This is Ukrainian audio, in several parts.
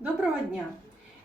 Доброго дня!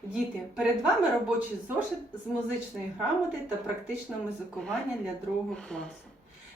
Діти, перед вами робочий зошит з музичної грамоти та практичного музикування для другого класу.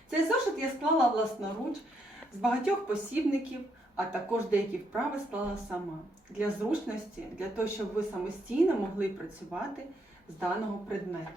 Цей зошит я склала власноруч з багатьох посібників, а також деякі вправи склала сама для зручності, для того, щоб ви самостійно могли працювати з даного предмету.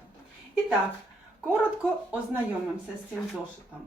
І так, коротко ознайомимося з цим зошитом.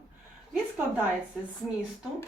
Він складається з змісту.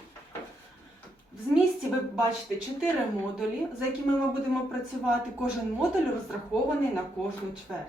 В змісті ви бачите чотири модулі, за якими ми будемо працювати. Кожен модуль розрахований на кожну чверть.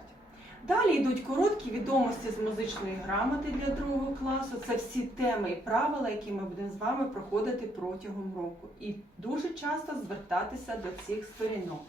Далі йдуть короткі відомості з музичної грамоти для другого класу. Це всі теми і правила, які ми будемо з вами проходити протягом року. І дуже часто звертатися до цих сторінок.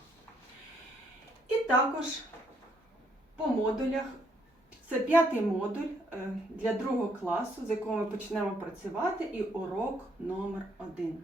І також по модулях. Це п'ятий модуль е, для другого класу, з якого ми почнемо працювати, і урок номер один.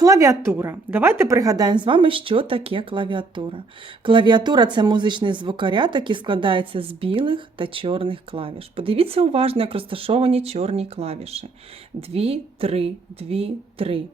Клавіатура. Давайте пригадаємо з вами, що таке клавіатура. Клавіатура це музичний звукоряд, який складається з білих та чорних клавіш. Подивіться уважно, як розташовані чорні клавіші. Дві, три, дві, три.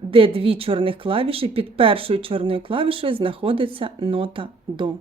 Де дві чорних клавіші, під першою чорною клавішою знаходиться нота До.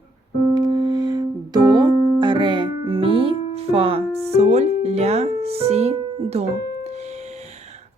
До, ре, мі, фа, соль, ля, сі, до.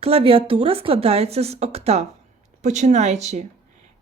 Клавіатура складається з октав, починаючи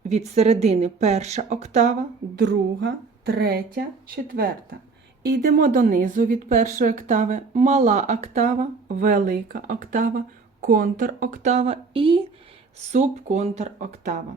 від середини перша октава, друга, третя, четверта. І йдемо донизу від першої октави, мала октава, велика октава, контр-октава і субконтр-октава.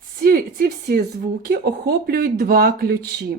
Ці, ці всі звуки охоплюють два ключі.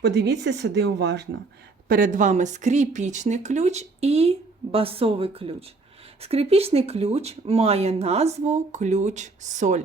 Подивіться сюди уважно. Перед вами скрипічний ключ і басовий ключ. Скрипічний ключ має назву ключ соль.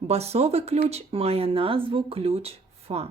Басовий ключ має назву ключ фа.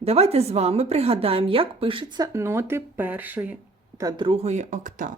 Давайте з вами пригадаємо, як пишуться ноти першої та другої октав.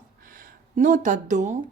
Нота до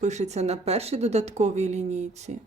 пишеться на першій додатковій лінійці.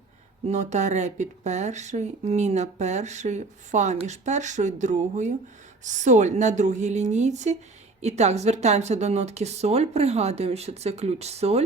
Нота ре під першою, мі на першій, фа між першою і другою, соль на другій лінійці. І так, звертаємося до нотки соль, пригадуємо, що це ключ соль.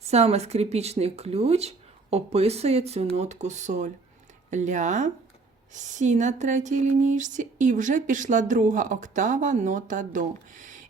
Саме скрипічний ключ описує цю нотку соль. Ля, сі на третій лінійці, і вже пішла друга октава нота до.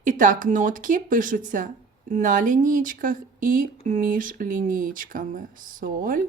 І так, нотки пишуться на лінійках і між лінійками. Соль,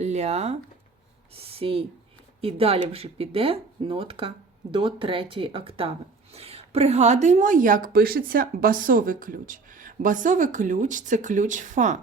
ля, сі. І далі вже піде нотка до третьої октави. Пригадуємо, як пишеться басовий ключ. Басовий ключ це ключ Фа.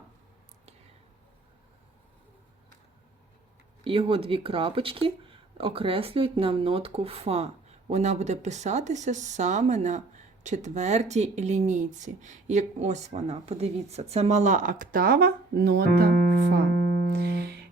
Його дві крапочки окреслюють нам нотку Фа. Вона буде писатися саме на четвертій лінійці. Як ось вона, подивіться, це мала октава, нота Фа.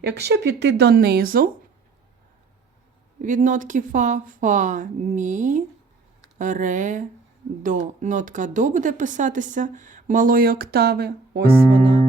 Якщо піти донизу від нотки Фа, Фа, Мі, ре, до. Нотка до буде писатися малої октави. Ось вона.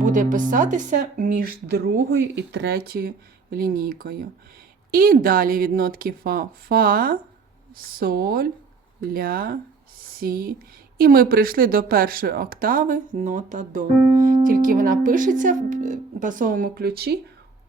Буде писатися між другою і третьою лінійкою. І далі від нотки фа. Фа, соль, ля, сі. І ми прийшли до першої октави нота до. Тільки вона пишеться в басовому ключі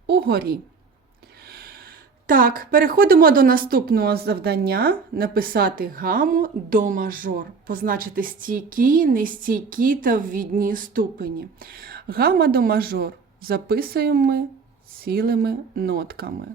угорі. Так, переходимо до наступного завдання: написати гаму до мажор, позначити стійкі, нестійкі та ввідні ступені. Гама до мажор записуємо ми цілими нотками.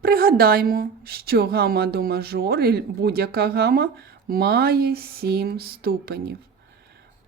Пригадаймо, що гама до мажор, і будь-яка гама, має сім ступенів.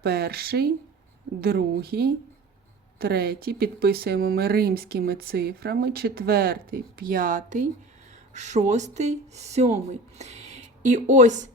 Перший, другий, третій, підписуємо ми римськими цифрами, четвертий, п'ятий, шостий, сьомий. І ось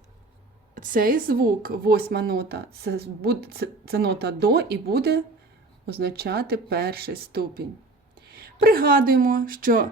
цей звук, восьма нота, це, буде, це, це нота до і буде означати перший ступінь. Пригадуємо, що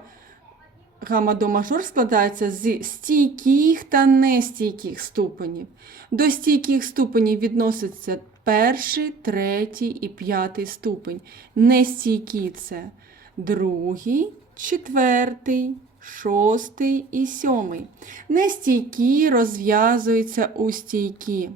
гама до мажор складається з стійких та нестійких ступенів. До стійких ступенів відноситься перший, третій і п'ятий ступень. Нестійкі це другий, четвертий, шостий і сьомий. Нестійкі розв'язуються у стійкі.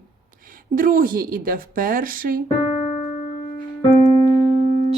Другий іде в перший,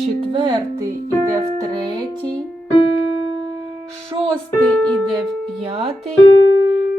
четвертий. іде в третій, шостий іде в п'ятий,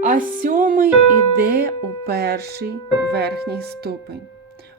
а сьомий іде у перший верхній ступень.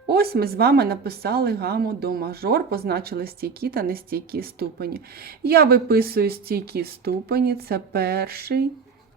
Ось ми з вами написали гаму до мажор, позначили стійкі та нестійкі ступені. Я виписую стійкі ступені, це перший,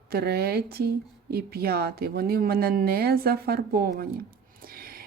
третій і п'ятий. Вони в мене не зафарбовані.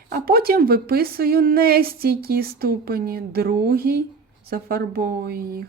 А потім виписую нестійкі ступені, другий, зафарбовую їх,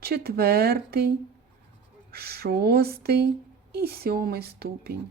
четвертий, шостий і сьомий ступінь.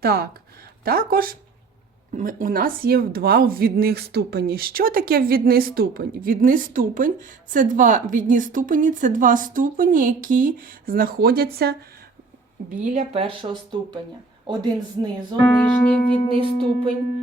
Так, також у нас є два ввідних ступені. Що таке ввідний ступень? Ввідний ступень це два ввідні ступені, це два ступені, які знаходяться біля першого ступеня. Один знизу, нижній ввідний ступень.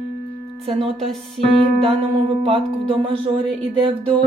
Це нота Сі, в даному випадку в до мажорі іде в до,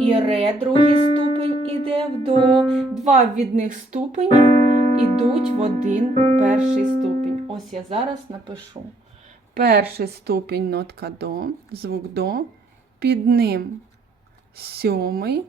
і ре, другий ступень іде в до. Два ввідних ступені ідуть в один перший ступінь. Ось я зараз напишу. Перший ступінь нотка до, звук до, під ним сьомий,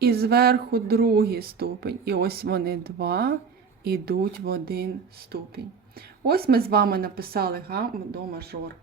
і зверху другий ступень. І ось вони два ідуть в один ступінь. Ось ми з вами написали гаму до мажор.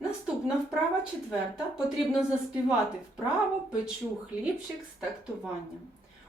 Наступна вправа четверта. Потрібно заспівати вправо печу хлібчик з тактуванням.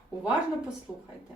Уважно послухайте.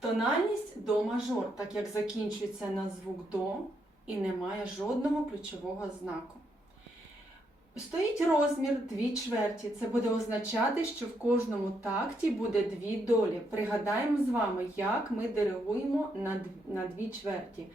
Тональність до мажор, так як закінчується на звук до і немає жодного ключового знаку. Стоїть розмір дві чверті. Це буде означати, що в кожному такті буде дві долі. Пригадаємо з вами, як ми диригуємо на дві чверті.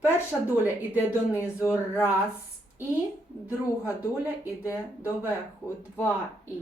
Перша доля йде донизу раз і, друга доля йде до верху два і.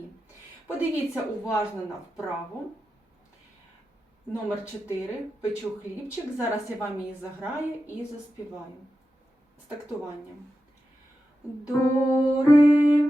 Подивіться уважно на вправу. Номер 4. Печу хлібчик. Зараз я вам її заграю і заспіваю з тактуванням. До, ре,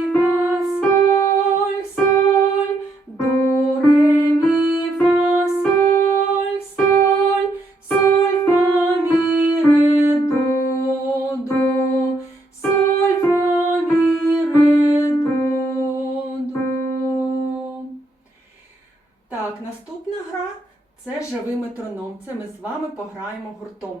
Так, наступна гра це живий метроном. Це ми з вами пограємо гуртом.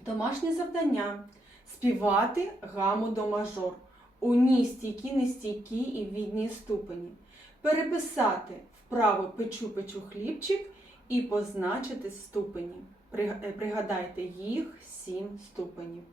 Домашнє завдання співати гаму до мажор. У ній стійкі, нестійкі і відні ступені. Переписати вправо печу печу хлібчик і позначити ступені. Е, Пригадайте їх сім ступенів.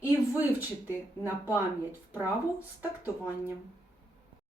І вивчити на пам'ять вправу з тактуванням.